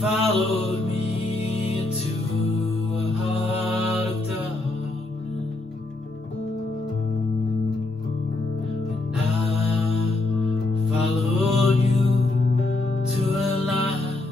followed me into a heart of darkness, and I followed you to a light.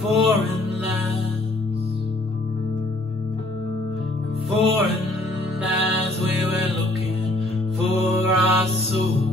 Foreign lands, foreign as we were looking for our soul.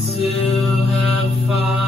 Still have far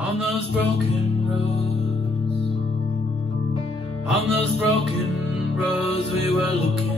On those broken roads, on those broken roads, we were looking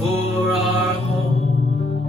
for our home.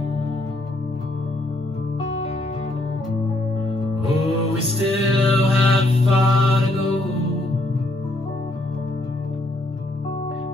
Oh, we still have far to go.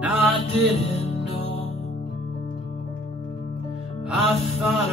Now I didn't know. I thought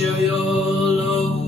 share your load.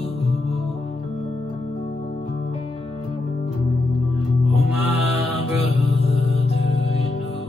Oh, my brother, do you know?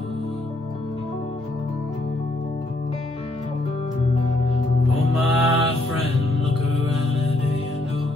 Oh, my friend, look around do you know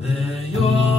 that your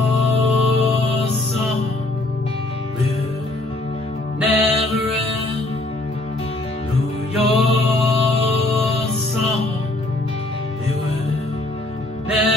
never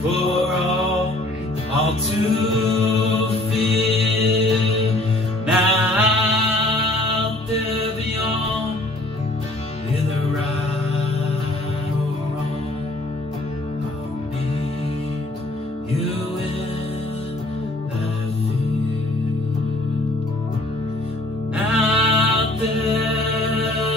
for all, all to feel.